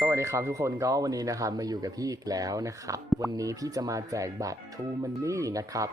สวัสดีครับทุกคนก็วันนี้นะครับมาอยู่กับพี่อีกแล้วนะครับ วันนี้พี่จะมาแจกบัตร True Money นะครับ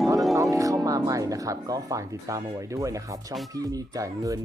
ก็น้องๆที่เข้ามาใหม่นะครับ ก็ฝากติดตามเอาไว้ด้วยนะครับ ช่องพี่นี่แจกเงิน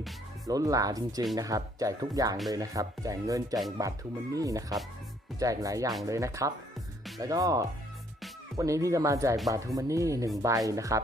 ล้นหลาจริง ๆนะครับ แจกทุกอย่างเลยนะครับ แจกเงินแจกบัตร True Money นะครับแจกหลายอย่างเลยนะครับ แล้วก็วันนี้พี่จะมาแจกบัตร True Money หนึ่งใบนะครับ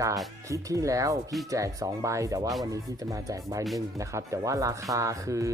จากคลิปที่แล้วพี่แจก 2 ใบ แต่ว่าวันนี้พี่จะมาแจกใบหนึ่งนะครับ แต่ว่าราคาคือ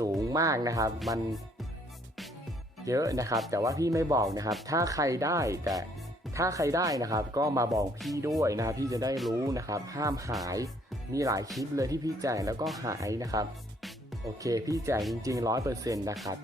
สูงมากนะครับ มันเยอะนะครับ แต่ว่าพี่ไม่บอกนะครับ ถ้าใครได้แต่ถ้าใครได้นะครับ ก็มาบอกพี่ด้วยนะครับ พี่จะได้รู้นะครับ ห้ามหายมีหลายคลิปเลยที่พี่แจกแล้วก็หายนะครับ โอเค พี่แจกจริงๆร้อยเปอร์เซ็นต์นะครับ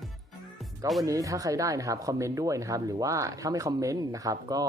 ก็วันนี้ถ้าใครได้นะครับคอมเมนต์ด้วยนะครับ หรือว่าถ้าไม่คอมเมนต์นะครับ ก็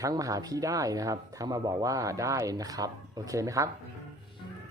ทั้งมาหาพี่ได้นะครับ ทั้งมาบอกว่าได้นะครับ โอเคไหมครับ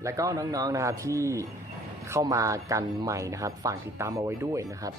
แล้วก็น้องๆนะครับที่ เข้ามากันใหม่นะครับฝากติดตามเอาไว้ด้วยนะครับ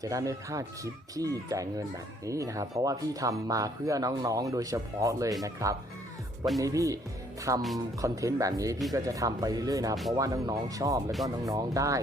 จะได้ไม่พลาดคลิปที่แจกเงินแบบนี้นะครับ เพราะว่าพี่ทำมาเพื่อน้องๆ โดยเฉพาะเลยนะครับ วันนี้พี่ทำคอนเทนต์แบบนี้พี่ก็จะทำไปเรื่อยๆนะครับเพราะว่าน้องๆชอบแล้วก็น้องๆได้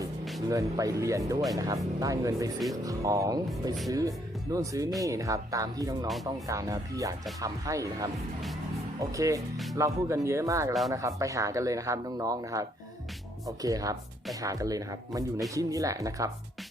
เงินไปเรียนด้วยนะครับ ได้เงินไปซื้อของไปซื้อนู่นซื้อนี่นะครับ ตามที่น้องๆต้องการนะพี่อยากจะทำให้นะครับ โอเค เราพูดกันเยอะมากแล้วนะครับ ไปหากันเลยนะครับน้องๆนะครับ โอเคครับ ไปหากันเลยนะครับ มันอยู่ในคลิปนี้แหละนะครับ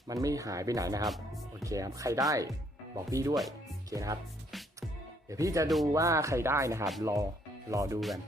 มันไม่หายไปไหนนะครับ โอเคครับ ใครได้บอกพี่ด้วย โอเคนะครับ เดี๋ยวพี่จะดูว่าใครได้นะครับ รอ รอดูกัน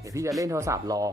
เดี๋ยวพี่จะเล่นโทรศัพท์รอ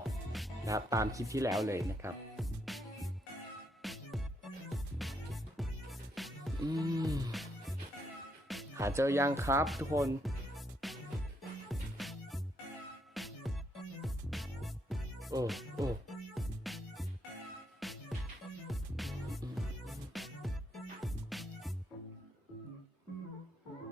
นะครับ ตามคลิปที่แล้วเลยนะครับอืมหาเจอยังครับทุกคน โอ้ โอ้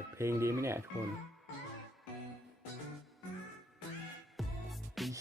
ปิดเพลงดีไหมเนี่ยทุกคน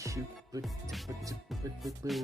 ชุบึดจับบึดจับบึดบึดบึด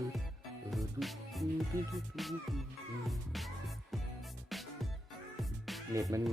เออดูดูดูดูดูดูเน็ตมัน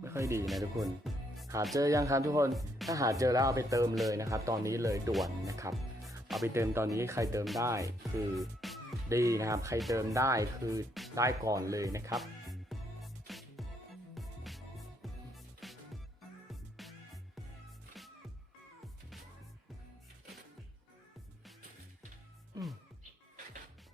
ไม่ค่อยดีนะทุกคน หาเจอยังครับทุกคน ถ้าหาเจอแล้วเอาไปเติมเลยนะครับ ตอนนี้เลยด่วนนะครับ เอาไปเติมตอนนี้ใครเติมได้คือดีนะครับ ใครเติมได้คือได้ก่อนเลยนะครับ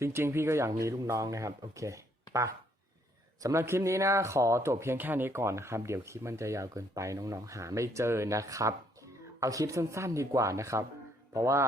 จริง ๆ พี่ก็อยากมีลูกน้องนะครับ โอเคปะสำหรับคลิปนี้นะ ขอจบเพียงแค่นี้ก่อนนะครับ เดี๋ยวคลิปมันจะยาวเกินไปน้องๆ หาไม่เจอนะครับ เอาคลิปสั้น ๆ ดีกว่านะครับ เพราะว่า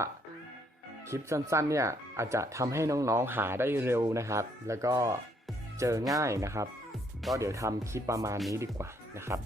คลิปสั้นๆ เนี่ยอาจจะทำให้น้องๆ หาได้เร็วนะครับ แล้วก็เจอง่ายนะครับ ก็เดี๋ยวทำคลิปประมาณนี้ดีกว่านะครับ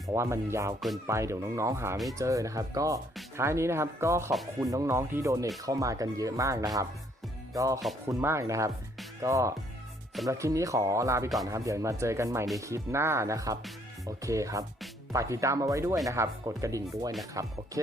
เพราะว่ามันยาวเกินไปเดี๋ยวน้องๆ หาไม่เจอนะครับ ก็ท้ายนี้นะครับก็ขอบคุณน้องๆ ที่โดเนทเข้ามากันเยอะมากนะครับ ก็ขอบคุณมากนะครับ ก็สำหรับคลิปนี้ขอลาไปก่อนนะครับ เดี๋ยวมาเจอกันใหม่ในคลิปหน้านะครับ โอเคครับ ฝากติดตามมาไว้ด้วยนะครับ กดกระดิ่งด้วยนะครับ โอเค